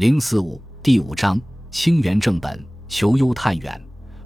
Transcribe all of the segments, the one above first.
零四五第五章清源正本，求优探远，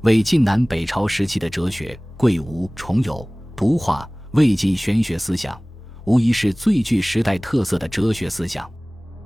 为晋南北朝时期的哲学，贵无重有独化魏晋玄学思想，无疑是最具时代特色的哲学思想。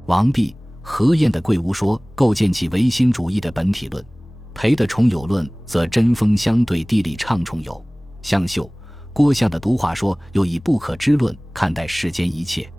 王弼、何晏的贵无说构建起唯心主义的本体论，裴的重有论则针锋相对，地理畅重有。向秀、郭象的独化说又以不可知论看待世间一切，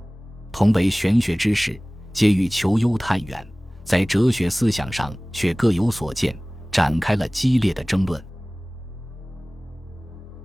同为玄学之士，皆欲求优探远，在哲学思想上却各有所见，展开了激烈的争论。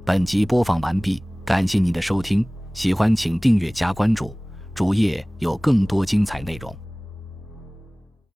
本集播放完毕，感谢您的收听，喜欢请订阅加关注，主页有更多精彩内容。